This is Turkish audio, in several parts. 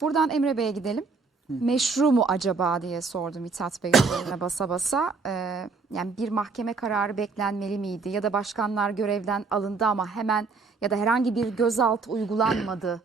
Buradan Emre Bey'e gidelim. Meşru mu acaba diye sordum Mithat Bey üzerine basa basa. Ee, yani bir mahkeme kararı beklenmeli miydi? Ya da başkanlar görevden alındı ama hemen ya da herhangi bir gözaltı uygulanmadı.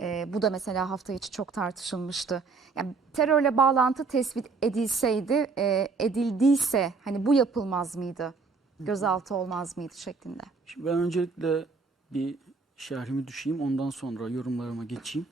Ee, bu da mesela hafta içi çok tartışılmıştı. Yani terörle bağlantı tespit edilseydi, e, edildiyse hani bu yapılmaz mıydı? Gözaltı olmaz mıydı şeklinde. Şimdi ben öncelikle bir şerhimi düşeyim ondan sonra yorumlarıma geçeyim.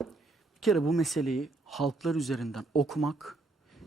Kere bu meseleyi halklar üzerinden okumak,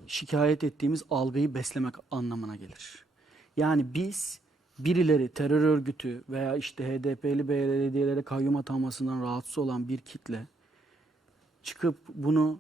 şikayet ettiğimiz algıyı beslemek anlamına gelir. Yani biz birileri terör örgütü veya işte HDP'li belediyelere kayyum atanmasından rahatsız olan bir kitle çıkıp bunu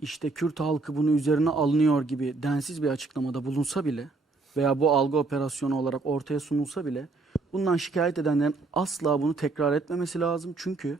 işte Kürt halkı bunu üzerine alınıyor gibi densiz bir açıklamada bulunsa bile veya bu algı operasyonu olarak ortaya sunulsa bile bundan şikayet edenlerin asla bunu tekrar etmemesi lazım. Çünkü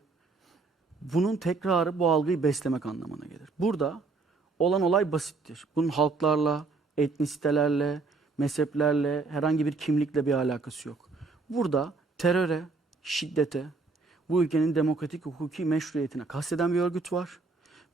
bunun tekrarı bu algıyı beslemek anlamına gelir. Burada olan olay basittir. Bunun halklarla, etnisitelerle, mezheplerle, herhangi bir kimlikle bir alakası yok. Burada teröre, şiddete, bu ülkenin demokratik hukuki meşruiyetine kasteden bir örgüt var.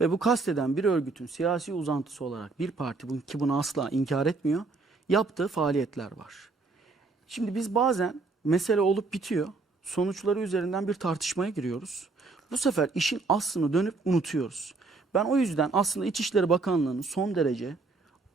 Ve bu kasteden bir örgütün siyasi uzantısı olarak bir parti ki bunu asla inkar etmiyor, yaptığı faaliyetler var. Şimdi biz bazen mesele olup bitiyor. Sonuçları üzerinden bir tartışmaya giriyoruz. Bu sefer işin aslını dönüp unutuyoruz. Ben o yüzden aslında İçişleri Bakanlığı'nın son derece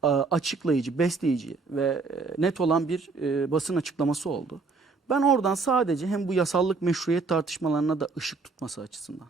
e, açıklayıcı, besleyici ve e, net olan bir e, basın açıklaması oldu. Ben oradan sadece hem bu yasallık meşruiyet tartışmalarına da ışık tutması açısından.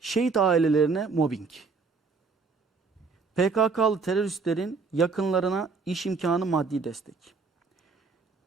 Şehit ailelerine mobbing. PKK'lı teröristlerin yakınlarına iş imkanı maddi destek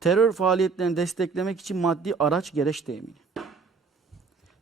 terör faaliyetlerini desteklemek için maddi araç gereç temini.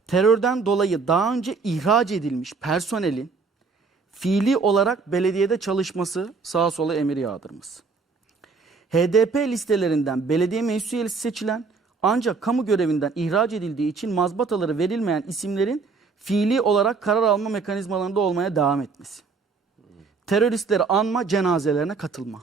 Terörden dolayı daha önce ihraç edilmiş personelin fiili olarak belediyede çalışması sağa sola emir yağdırması. HDP listelerinden belediye meclis üyesi seçilen ancak kamu görevinden ihraç edildiği için mazbataları verilmeyen isimlerin fiili olarak karar alma mekanizmalarında olmaya devam etmesi. Teröristleri anma, cenazelerine katılma.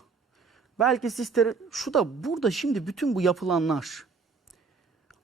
Belki siz terör- şu da burada şimdi bütün bu yapılanlar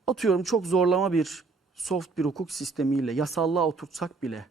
atıyorum çok zorlama bir soft bir hukuk sistemiyle yasallığa oturtsak bile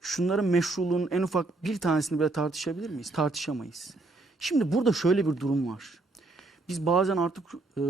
şunların meşruluğunun en ufak bir tanesini bile tartışabilir miyiz? Tartışamayız. Şimdi burada şöyle bir durum var. Biz bazen artık e,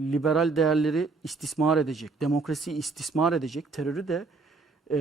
liberal değerleri istismar edecek, demokrasiyi istismar edecek, terörü de e,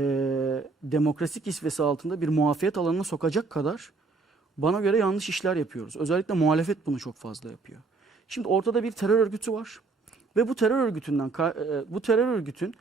demokrasi kisvesi altında bir muafiyet alanına sokacak kadar bana göre yanlış işler yapıyoruz. Özellikle muhalefet bunu çok fazla yapıyor. Şimdi ortada bir terör örgütü var ve bu terör örgütünden ka- e, bu terör örgütün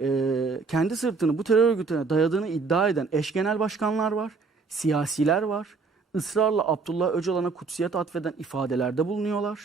e, kendi sırtını bu terör örgütüne dayadığını iddia eden eş genel başkanlar var, siyasiler var. Israrla Abdullah Öcalan'a kutsiyet atfeden ifadelerde bulunuyorlar.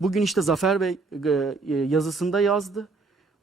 Bugün işte Zafer Bey e, yazısında yazdı.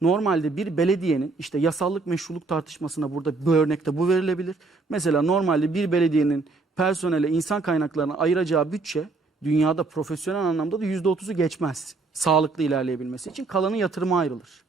Normalde bir belediyenin işte yasallık meşruluk tartışmasına burada bu örnekte bu verilebilir. Mesela normalde bir belediyenin personele insan kaynaklarına ayıracağı bütçe dünyada profesyonel anlamda da %30'u geçmez. Sağlıklı ilerleyebilmesi için kalanı yatırıma ayrılır.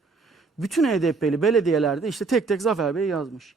Bütün HDP'li belediyelerde işte tek tek Zafer Bey yazmış.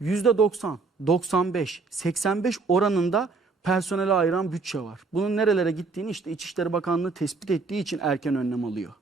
%90, 95, 85 oranında personele ayıran bütçe var. Bunun nerelere gittiğini işte İçişleri Bakanlığı tespit ettiği için erken önlem alıyor.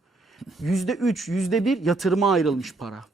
%3, %1 yatırıma ayrılmış para.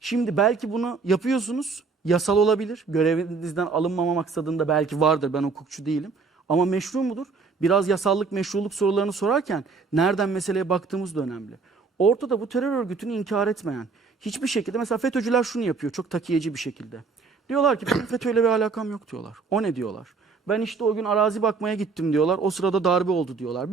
Şimdi belki bunu yapıyorsunuz. Yasal olabilir. Görevinizden alınmama maksadında belki vardır. Ben hukukçu değilim. Ama meşru mudur? Biraz yasallık, meşruluk sorularını sorarken nereden meseleye baktığımız da önemli. Ortada bu terör örgütünü inkar etmeyen, hiçbir şekilde mesela FETÖ'cüler şunu yapıyor çok takiyeci bir şekilde. Diyorlar ki benim FETÖ'yle bir alakam yok diyorlar. O ne diyorlar? Ben işte o gün arazi bakmaya gittim diyorlar. O sırada darbe oldu diyorlar.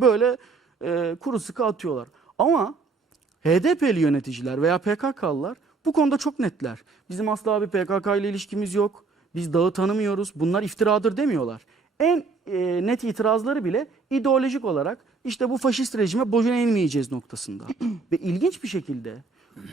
Böyle e, kuru sıkı atıyorlar. Ama HDP'li yöneticiler veya PKK'lılar bu konuda çok netler. Bizim asla bir PKK ile ilişkimiz yok. Biz dağı tanımıyoruz. Bunlar iftiradır demiyorlar. En e, net itirazları bile ideolojik olarak işte bu faşist rejime boyun eğmeyeceğiz noktasında. Ve ilginç bir şekilde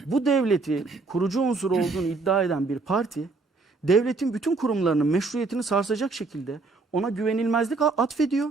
bu devleti kurucu unsur olduğunu iddia eden bir parti devletin bütün kurumlarının meşruiyetini sarsacak şekilde ona güvenilmezlik atfediyor.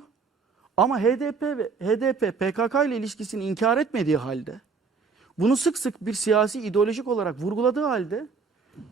Ama HDP ve HDP PKK ile ilişkisini inkar etmediği halde bunu sık sık bir siyasi ideolojik olarak vurguladığı halde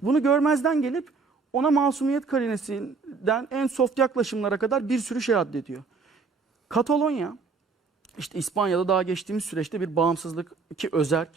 bunu görmezden gelip ona masumiyet karinesinden en soft yaklaşımlara kadar bir sürü şey addediyor. Katalonya işte İspanya'da daha geçtiğimiz süreçte bir bağımsızlık ki özerk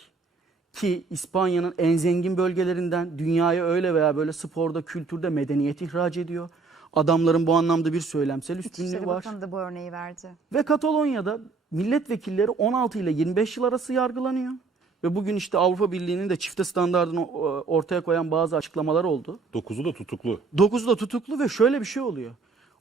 ki İspanya'nın en zengin bölgelerinden dünyaya öyle veya böyle sporda, kültürde medeniyet ihraç ediyor. Adamların bu anlamda bir söylemsel üstünlüğü İçişleri var. Bakanı da bu örneği verdi. Ve Katalonya'da milletvekilleri 16 ile 25 yıl arası yargılanıyor. Ve bugün işte Avrupa Birliği'nin de çifte standartını e, ortaya koyan bazı açıklamalar oldu. 9'u da tutuklu. 9'u da tutuklu ve şöyle bir şey oluyor.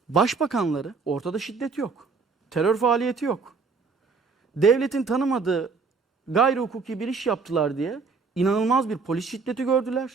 Başbakanları ortada şiddet yok. Terör faaliyeti yok. Devletin tanımadığı gayri hukuki bir iş yaptılar diye inanılmaz bir polis şiddeti gördüler.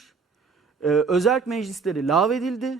Ee, özerk meclisleri lağvedildi.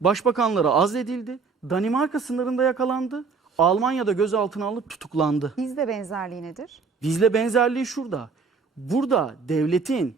Başbakanları azledildi. Danimarka sınırında yakalandı. Almanya'da gözaltına alıp tutuklandı. Bizde benzerliği nedir? Bizle benzerliği şurada. Burada devletin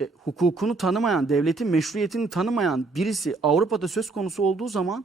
e, hukukunu tanımayan, devletin meşruiyetini tanımayan birisi Avrupa'da söz konusu olduğu zaman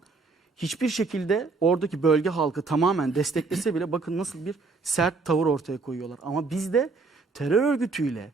hiçbir şekilde oradaki bölge halkı tamamen desteklese bile bakın nasıl bir sert tavır ortaya koyuyorlar. Ama bizde terör örgütüyle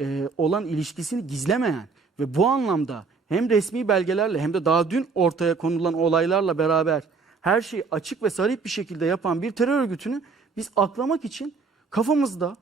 e, olan ilişkisini gizlemeyen ve bu anlamda hem resmi belgelerle hem de daha dün ortaya konulan olaylarla beraber her şeyi açık ve sarih bir şekilde yapan bir terör örgütünü biz aklamak için kafamızda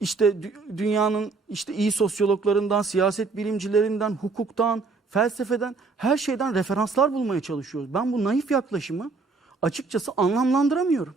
işte dü- dünyanın işte iyi sosyologlarından, siyaset bilimcilerinden, hukuktan, felsefeden her şeyden referanslar bulmaya çalışıyoruz. Ben bu naif yaklaşımı açıkçası anlamlandıramıyorum.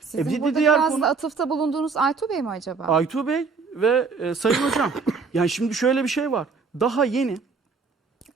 Sizin bir de burada diğer biraz konu- atıfta bulunduğunuz Aytu Bey mi acaba? Aytu Bey ve e, Sayın Hocam. yani şimdi şöyle bir şey var. Daha yeni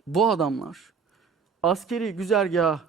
bu adamlar askeri güzergaha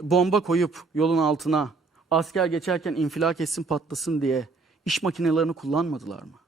bomba koyup yolun altına asker geçerken infilak etsin patlasın diye iş makinelerini kullanmadılar mı?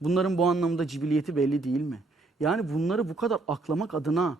Bunların bu anlamda cibiliyeti belli değil mi? Yani bunları bu kadar aklamak adına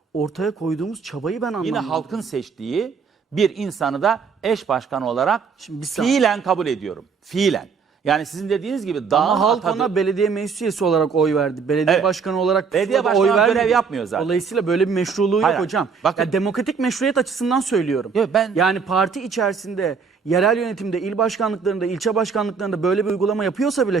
ortaya koyduğumuz çabayı ben Yine anlamıyorum. halkın seçtiği bir insanı da eş başkan olarak Şimdi bir fiilen kabul ediyorum. Fiilen. Yani sizin dediğiniz gibi dağın Ama halk atadığı- ona belediye meclis üyesi olarak oy verdi. Belediye Evet. başkanı olarak Belediye pusulada başkanı oy görev vermedi. yapmıyor zaten. Dolayısıyla böyle bir meşruluğu yok Hayır, hayır. hocam. Bakın- Ya demokratik meşruiyet açısından söylüyorum. Yok, ben- Yani parti içerisinde yerel yönetimde, il başkanlıklarında, ilçe başkanlıklarında böyle bir uygulama yapıyorsa bile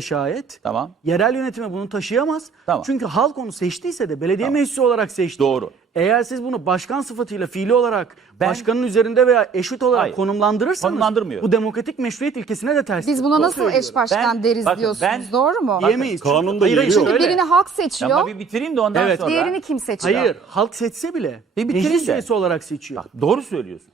şayet Tamam. yerel yönetime bunu taşıyamaz. Tamam. Çünkü halk onu seçtiyse de belediye meclisi olarak seçti. Doğru. Eğer siz bunu başkan sıfatıyla fiili olarak Ben- başkanın üzerinde veya eşit olarak Hayır. konumlandırırsanız Konumlandırmıyor. bu demokratik meşruiyet ilkesine de ters. Biz buna nasıl eş başkan Ben- deriz bakın, diyorsunuz ben- doğru mu? Diyemeyiz. Çünkü- Kanunda yeri yok. şöyle. Birini halk seçiyor, Ama bir bitireyim de ondan Evet. sonra. diğerini kim seçiyor? Hayır, halk seçse bile Bir meclis de. üyesi olarak seçiyor. Bak doğru söylüyorsun.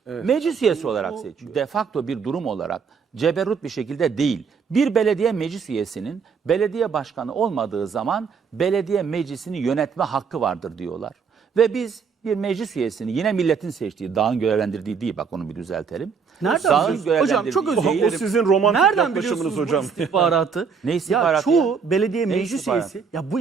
Meclis üyesi olarak seçiyor. De facto bir durum olarak ceberrut bir şekilde değil. Bir belediye meclis üyesinin belediye başkanı olmadığı zaman belediye meclisini yönetme hakkı vardır diyorlar. Ve biz bir meclis üyesini yine milletin seçtiği, dağın görevlendirdiği değil bak onu bir düzeltelim. Nereden Dağın biliyorsunuz? Hocam çok özür görevlendirdiği O dilerim. sizin romantik Nereden yaklaşımınız biliyorsunuz hocam. bu istihbaratı? Ne Ya istihbaratı çoğu ya? belediye Ne meclis istihbaratı? üyesi ya bu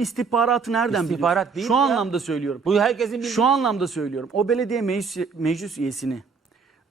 istihbaratı nereden İstihbarat biliyorsun? değil Şu ya. anlamda söylüyorum. Bu herkesin bildiği. Şu anlamda söylüyorum. O belediye meclis, meclis üyesini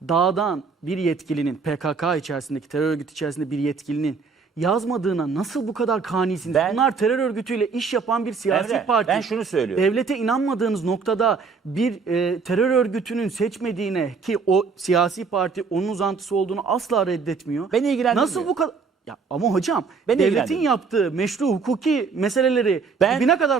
dağdan bir yetkilinin PKK içerisindeki terör örgütü içerisinde bir yetkilinin yazmadığına nasıl bu kadar kanisiniz? Ben- Bunlar terör örgütüyle iş yapan bir siyasi Emre, parti. ben şunu söylüyorum. Devlete inanmadığınız noktada bir e, terör örgütünün seçmediğine ki o siyasi parti onun uzantısı olduğunu asla reddetmiyor. Beni ilgilendirmiyor. Nasıl bu kadar ya ama hocam Beni devletin yaptığı meşru hukuki meseleleri Ben- dibine kadar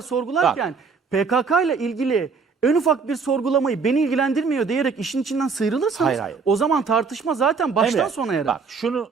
sorgularken PKK ile ilgili en ufak bir sorgulamayı beni ilgilendirmiyor diyerek işin içinden sıyrılırsanız Hayır, hayır. o zaman tartışma zaten baştan Emre, sona erer. Bak şunu